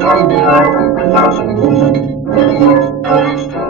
Time to have a production of videos, and extra.